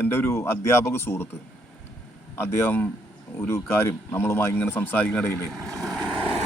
എന്റെ ഒരു അധ്യാപക സുഹൃത്ത്. അദ്ദേഹം ഒരു കാര്യം നമ്മളുമായി ഇങ്ങനെ സംസാരിക്കുന്നിടയിൽ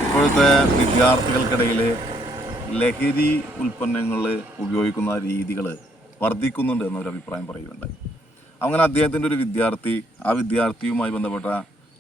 ഇപ്പോഴത്തെ വിദ്യാർത്ഥികൾക്കിടയിൽ ലഹരി ഉൽപ്പന്നങ്ങൾ ഉപയോഗിക്കുന്ന രീതികൾ വർദ്ധിക്കുന്നുണ്ട് എന്നൊരു അഭിപ്രായം പറയുകയുണ്ടായി. അങ്ങനെ അദ്ദേഹത്തിന്റെ ഒരു വിദ്യാർത്ഥി ആ വിദ്യാർത്ഥിയുമായി ബന്ധപ്പെട്ട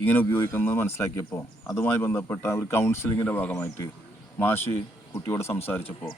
ഇങ്ങനെ ഉപയോഗിക്കുന്നത് മനസ്സിലാക്കിയപ്പോൾ അതുമായി ബന്ധപ്പെട്ട ഒരു കൗൺസിലിങ്ങിന്റെ ഭാഗമായിട്ട് മാഷി കുട്ടിയോട് സംസാരിച്ചപ്പോൾ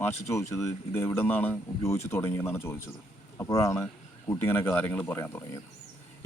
മാഷി ചോദിച്ചത് ഇത് എവിടെ നിന്നാണ് ഉപയോഗിച്ച് തുടങ്ങിയെന്നാണ് ചോദിച്ചത്? അപ്പോഴാണ് കുട്ടി ഇങ്ങനെ കാര്യങ്ങൾ പറയാൻ തുടങ്ങിയത്.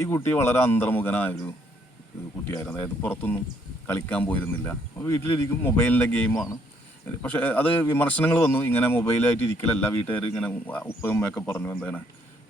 ഈ കുട്ടി വളരെ അന്തർമുഖനായൊരു കുട്ടിയായിരുന്നു. അതായത് പുറത്തൊന്നും കളിക്കാൻ പോയിരുന്നില്ല. വീട്ടിലിരിക്കും മൊബൈലിന്റെ ഗെയിമാണ്. പക്ഷേ അത് വിമർശനങ്ങൾ വന്നു. ഇങ്ങനെ മൊബൈലായിട്ട് ഇരിക്കലല്ല വീട്ടുകാർ ഇങ്ങനെ ഉപ്പയമ്മയൊക്കെ പറഞ്ഞു എന്താണ്?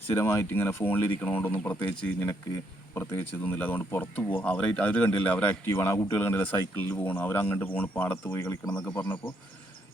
സ്ഥിരമായിട്ട് ഇങ്ങനെ ഫോണിലിരിക്കണോണ്ടൊന്നും പ്രത്യേകിച്ച് നിനക്ക് പ്രത്യേകിച്ച് ഇതൊന്നുമില്ല. അതുകൊണ്ട് പുറത്ത് പോകാം അവരെ അവർ കണ്ടില്ല. അവർ ആക്റ്റീവാണ് ആ കുട്ടികൾ കണ്ടില്ല. സൈക്കിളിൽ പോകണം അവർ അങ്ങോട്ട് പോകണം പാടത്ത് പോയി കളിക്കണം എന്നൊക്കെ പറഞ്ഞപ്പോൾ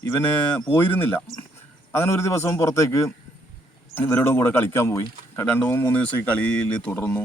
ഇവന് പോയിരുന്നില്ല. അങ്ങനെ ഒരു ദിവസം പുറത്തേക്ക് ഇവരുടെ കൂടെ കളിക്കാൻ പോയി. രണ്ടോ മൂന്ന് ദിവസം ഈ കളിയിൽ തുടർന്നു.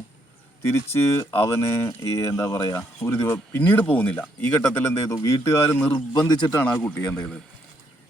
തിരിച്ച് അവന് ഈ എന്താ പറയുക ഒരു ദിവസം പിന്നീട് പോകുന്നില്ല. ഈ ഘട്ടത്തിൽ എന്ത് ചെയ്തു? വീട്ടുകാർ നിർബന്ധിച്ചിട്ടാണ് ആ കുട്ടി എന്ത് ചെയ്തത്?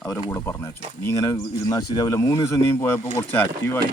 അവരെ കൂടെ പറഞ്ഞു നീ ഇങ്ങനെ ഇരുന്നാൽ ശരിയാവില്ല. മൂന്ന് ദിവസം നീ പോയപ്പോൾ കുറച്ച് ആക്റ്റീവായി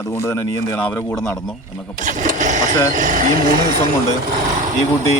അതുകൊണ്ട് തന്നെ നീ എന്ത് ചെയ്യണം? അവരെ കൂടെ നടന്നോ എന്നൊക്കെ പറഞ്ഞു. പക്ഷേ ഈ മൂന്ന് ദിവസം കൊണ്ട് ഈ കുട്ടി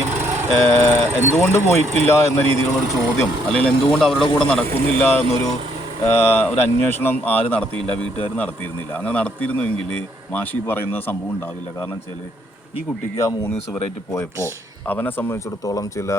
എന്തുകൊണ്ട് പോയിട്ടില്ല എന്ന രീതിയിലുള്ളൊരു ചോദ്യം അല്ലെങ്കിൽ എന്തുകൊണ്ട് അവരുടെ കൂടെ നടക്കുന്നില്ല എന്നൊരു ഒരു അന്വേഷണം ആര് നടത്തിയില്ല വീട്ടുകാർ നടത്തിയിരുന്നില്ല. അങ്ങനെ നടത്തിയിരുന്നുവെങ്കിൽ മാഷി പറയുന്ന സംഭവം ഉണ്ടാവില്ല. കാരണം വെച്ചാൽ ഈ കുട്ടിക്ക് ആ മൂന്ന് ദിവസം വരെയായിട്ട് പോയപ്പോൾ അവനെ സംബന്ധിച്ചിടത്തോളം ചില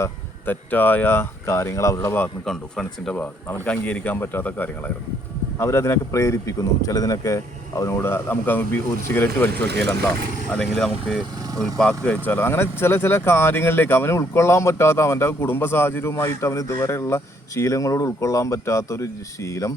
തെറ്റായ കാര്യങ്ങൾ അവരുടെ ഭാഗത്ത് നിന്ന് കണ്ടു ഫ്രണ്ട്സിന്റെ ഭാഗത്ത് അവർക്ക് അംഗീകരിക്കാൻ പറ്റാത്ത കാര്യങ്ങളായിരുന്നു. അവരതിനൊക്കെ പ്രേരിപ്പിക്കുന്നു. ചിലതിനൊക്കെ അവനോട് നമുക്ക് ഒരു സിഗരറ്റ് വലിച്ചു നോക്കിയാൽ എന്താ? അല്ലെങ്കിൽ നമുക്ക് ഒരു പാക്ക് കഴിച്ചാലോ? അങ്ങനെ ചില ചില കാര്യങ്ങളിലേക്ക് അവന് ഉൾക്കൊള്ളാൻ പറ്റാത്ത അവന്റെ കുടുംബ സാഹചര്യവുമായിട്ട് അവന് ഇതുവരെയുള്ള ശീലങ്ങളോട് ഉൾക്കൊള്ളാൻ പറ്റാത്തൊരു ശീലം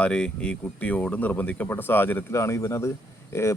ആര് ഈ കുട്ടിയോട് നിർബന്ധിക്കപ്പെട്ട സാഹചര്യത്തിലാണ് ഇവനത്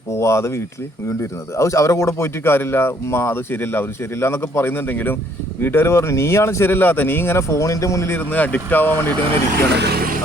പോവാതെ വീട്ടിൽ വീണ്ടിരുന്നത് അത് അവരെ കൂടെ പോയിട്ട് കാര്യമില്ല. ഉമ്മ അത് ശരിയല്ല അവർ ശരിയല്ല എന്നൊക്കെ പറയുന്നുണ്ടെങ്കിലും വീട്ടുകാർ പറഞ്ഞു നീയാണ് ശരിയല്ലാത്ത. നീ ഇങ്ങനെ ഫോണിന്റെ മുന്നിൽ ഇരുന്ന് അഡിക്റ്റ് ആവാൻ വേണ്ടിയിട്ട് ഇങ്ങനെ ഇരിക്കുകയാണ്.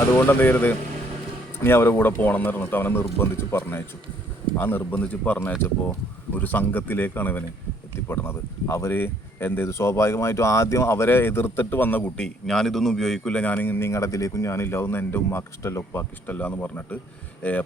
അതുകൊണ്ട് എന്ത് ചെയ്യരുത്? നീ അവരെ കൂടെ പോകണം എന്ന് പറഞ്ഞിട്ട് അവനെ നിർബന്ധിച്ച് പറഞ്ഞയച്ചു. ആ നിർബന്ധിച്ച് പറഞ്ഞയച്ചപ്പോൾ ഒരു സംഘത്തിലേക്കാണ് ഇവന് എത്തിപ്പെടുന്നത്. അവർ എന്ത് ചെയ്തു? സ്വാഭാവികമായിട്ടും ആദ്യം അവരെ എതിർത്തിട്ട് വന്ന കുട്ടി ഞാനിതൊന്നും ഉപയോഗിക്കില്ല ഞാൻ നിങ്ങളുടെ ഇതിലേക്കും ഞാനില്ല അതൊന്നും എന്റെ ഉമ്മാക്ക് ഇഷ്ടമല്ല ഉപ്പാക്ക് ഇഷ്ടമല്ല എന്ന് പറഞ്ഞിട്ട്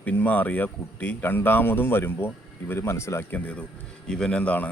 പിന്മാറിയ കുട്ടി രണ്ടാമതും വരുമ്പോൾ ഇവർ മനസ്സിലാക്കി എന്ത് ചെയ്തു? ഇവൻ എന്താണ്?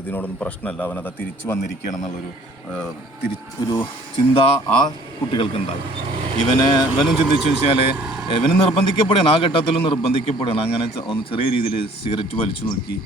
ഇതിനോടൊന്നും പ്രശ്നമല്ല. അവനത് തിരിച്ചു വന്നിരിക്കുകയാണ് എന്നുള്ളൊരു തിരി ഒരു ചിന്ത ആ കുട്ടികൾക്ക് ഉണ്ടാകും ഇവനെ ഇവനും ചിന്തിച്ചു വെച്ചാൽ ഇവന് നിർബന്ധിക്കപ്പെടുകയാണ്. ആ ഘട്ടത്തിലും നിർബന്ധിക്കപ്പെടുകയാണ്. അങ്ങനെ ഒന്ന് ചെറിയ രീതിയിൽ സിഗരറ്റ് വലിച്ചു നോക്കി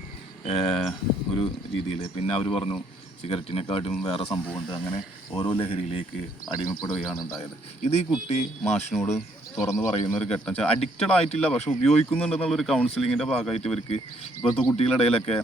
ഒരു രീതിയിൽ. പിന്നെ അവർ പറഞ്ഞു സിഗരറ്റിനെക്കാട്ടും വേറെ സംഭവമുണ്ട് അങ്ങനെ ഓരോ ലഹരിയിലേക്ക് അടിമപ്പെടുകയാണ് ഉണ്ടായത്. ഇത് ഈ കുട്ടി മാഷിനോട് തുറന്നു പറയുന്ന ഒരു ഘട്ടം അഡിക്റ്റഡ് ആയിട്ടില്ല പക്ഷെ ഉപയോഗിക്കുന്നുണ്ടെന്നുള്ള ഒരു കൗൺസിലിങ്ങിന്റെ ഭാഗമായിട്ട് ഇവർക്ക് ഇപ്പോഴത്തെ കുട്ടികളുടെ ഇടയിലൊക്കെ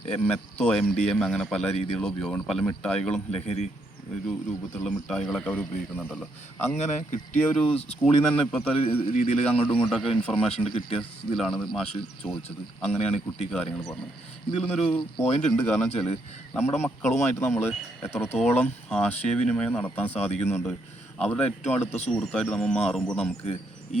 മെത്തോ എം ഡി എം അങ്ങനെ പല രീതിയിലുള്ള ഉപയോഗമുണ്ട് പല മിഠായികളും ലഹരി ഒരു രൂപത്തിലുള്ള മിഠായികളൊക്കെ അവർ ഉപയോഗിക്കുന്നുണ്ടല്ലോ. അങ്ങനെ കിട്ടിയ ഒരു സ്കൂളിൽ നിന്ന് തന്നെ ഇപ്പോഴത്തെ രീതിയിൽ അങ്ങോട്ടും ഇങ്ങോട്ടൊക്കെ ഇൻഫർമേഷൻ കിട്ടിയ ഇതിലാണ് മാഷ് ചോദിച്ചത്. അങ്ങനെയാണ് ഈ കുട്ടി കാര്യങ്ങൾ പറഞ്ഞത്. ഇതിൽ നിന്നൊരു പോയിന്റ് ഉണ്ട്. കാരണം വെച്ചാൽ നമ്മുടെ മക്കളുമായിട്ട് നമ്മൾ എത്രത്തോളം ആശയവിനിമയം നടത്താൻ സാധിക്കുന്നുണ്ട് അവരുടെ ഏറ്റവും അടുത്ത സുഹൃത്തായിട്ട് നമ്മൾ മാറുമ്പോൾ നമുക്ക് ഈ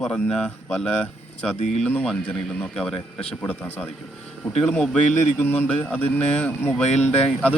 പറഞ്ഞ പല ചതിയിൽ നിന്നും വഞ്ചനയിൽ നിന്നൊക്കെ അവരെ രക്ഷപ്പെടുത്താൻ സാധിക്കും. കുട്ടികൾ മൊബൈലിൽ ഇരിക്കുന്നുണ്ട്. അതിന് മൊബൈലിന്റെ അത്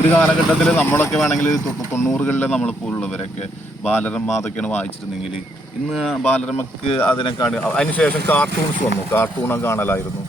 ഒരു കാലഘട്ടത്തിൽ നമ്മളൊക്കെ വേണമെങ്കിൽ തൊണ്ണൂറുകളിലെ നമ്മളെപ്പോലുള്ളവരൊക്കെ ബാലരമ അതൊക്കെയാണ് വായിച്ചിരുന്നെങ്കിൽ ഇന്ന് ബാലരമക്ക് അതിനെക്കാട് അതിനുശേഷം കാർട്ടൂൺസ് വന്നു. കാർട്ടൂണൊക്കെ കാണലായിരുന്നു.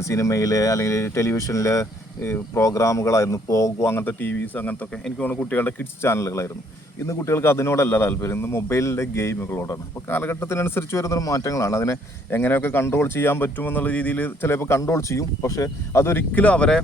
സിനിമയിലെ അല്ലെങ്കിൽ ടെലിവിഷനിലെ പ്രോഗ്രാമുകളായിരുന്നു പോഗോ അങ്ങനത്തെ ടി വിസ് അങ്ങനത്തെ ഒക്കെ എനിക്ക് തോന്നുന്നു കുട്ടികളുടെ കിഡ്സ് ചാനലുകളായിരുന്നു ഇന്ന് കുട്ടികൾക്ക് അതിനോടല്ല താല്പര്യം. ഇന്ന് മൊബൈലിലെ ഗെയിമുകളോടാണ്. അപ്പോൾ കാലഘട്ടത്തിനനുസരിച്ച് വരുന്ന മാറ്റങ്ങളാണ്. അതിനെ എങ്ങനെയൊക്കെ കൺട്രോൾ ചെയ്യാൻ പറ്റുമെന്നുള്ള രീതിയിൽ ചിലപ്പോൾ കൺട്രോൾ ചെയ്യും. പക്ഷേ അതൊരിക്കലും അവരെ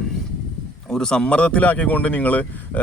ഒരു സമ്മർദ്ദത്തിലാക്കിക്കൊണ്ട് നിങ്ങൾ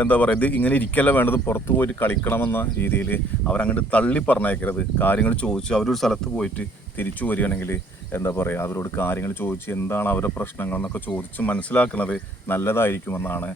എന്താ പറയുക ഇത് ഇങ്ങനെ ഇരിക്കല്ല വേണ്ടത്? പുറത്ത് പോയിട്ട് കളിക്കണമെന്ന രീതിയിൽ അവരങ്ങോട്ട് തള്ളി പറഞ്ഞയക്കരുത്. കാര്യങ്ങൾ ചോദിച്ച് അവരൊരു സ്ഥലത്ത് പോയിട്ട് തിരിച്ചു വരികയാണെങ്കിൽ എന്താ പറയുക അവരോട് കാര്യങ്ങൾ ചോദിച്ച് എന്താണ് അവരുടെ പ്രശ്നങ്ങൾ എന്നൊക്കെ ചോദിച്ച് മനസ്സിലാക്കുന്നത് നല്ലതായിരിക്കുമെന്നാണ്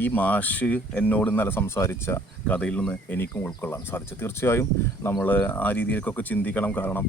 ഈ മാഷ് എന്നോട് ഇന്നലെ സംസാരിച്ച കഥയിൽ നിന്ന് എനിക്കും ഉൾക്കൊള്ളാൻ സാധിച്ചു. തീർച്ചയായും നമ്മൾ ആ രീതിയിലേക്കൊക്കെ ചിന്തിക്കണം. കാരണം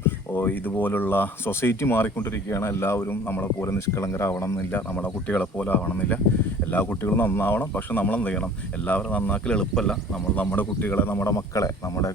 ഇതുപോലുള്ള സൊസൈറ്റി മാറിക്കൊണ്ടിരിക്കുകയാണ്. എല്ലാവരും നമ്മളെ പോലെ നിഷ്കളങ്കരാവണം എന്നില്ല. നമ്മുടെ കുട്ടികളെ പോലെ ആവണമെന്നില്ല എല്ലാ കുട്ടികളും നന്നാവണം. പക്ഷെ നമ്മൾ എന്ത് ചെയ്യണം? എല്ലാവരും നന്നാക്കൽ എളുപ്പമല്ല. നമ്മൾ നമ്മുടെ കുട്ടികളെ നമ്മുടെ മക്കളെ നമ്മുടെ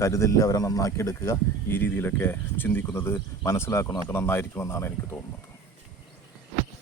കരുതലിൽ അവരെ നന്നാക്കി എടുക്കുക ഈ രീതിയിലൊക്കെ ചിന്തിക്കുന്നത് മനസ്സിലാക്കണമൊക്കെ നന്നായിരിക്കുമെന്നാണ് എനിക്ക് തോന്നുന്നത്.